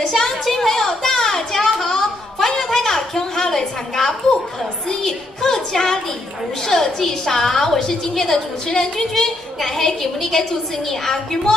的乡亲朋友，大家好，欢迎大家共哈瑞参加不可思议客家礼服设计赏。我是今天的主持人君君，我是节目里的主持人阿君妹。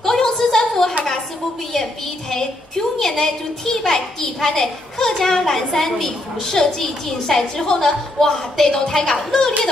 高雄市政府客家师傅毕业，比提去年呢就替办举办的客家蓝山礼服设计竞赛之后呢，哇，得到大家热烈。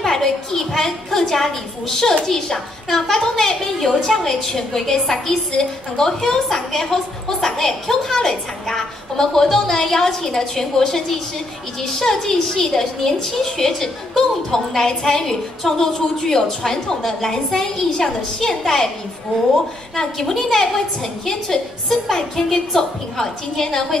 再办的举办客家礼服设计赏，那发通呢被有奖的全国的设计师能够欣赏嘅好好赏嘅共哈来参加。们活动呢邀请了全国设计师以及设计系的年轻学子共同来参与，创作出具有传统的蓝山意象的现代礼服。那吉布尼呢会呈现出四百件的作品哈，今天呢会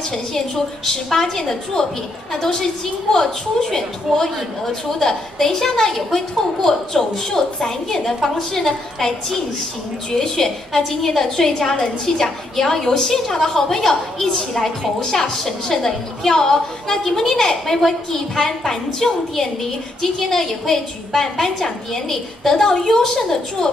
呈现出十八件的作品，那都是经过初选脱颖而出。的，等一下呢，也会透过走秀展演的方式呢，来进行决选。那今天的最佳人气奖，也要由现场的好朋友一来投下神圣的一票哦。那吉姆尼呢，每位举办颁奖典礼，今天呢也会举办颁奖典礼，得到优胜的作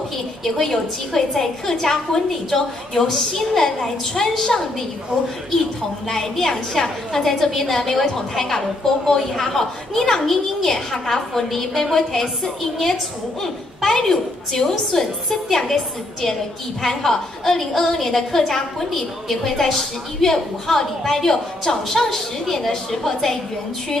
品，也会有机会在客家婚礼中由新人来穿上礼服，一同来亮相。那在这边呢，每位同台港的报告一下哈，你让英英也哈。家婚礼每位提示一月初五、拜六、九顺十点的时间来举办哈。二零二二年的客家婚礼也会在十一月五号礼拜六早上十点的时候在园区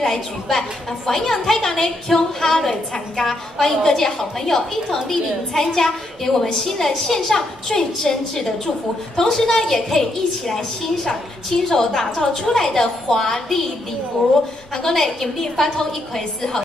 来举办。那欢迎台港的琼哈来参加，欢迎各界好朋友一同莅临参加，给我们新人献上最真挚的祝福。同时呢，也可以一起来欣赏亲手打造出来的华丽礼服。阿哥呢，有力发通一回事哈。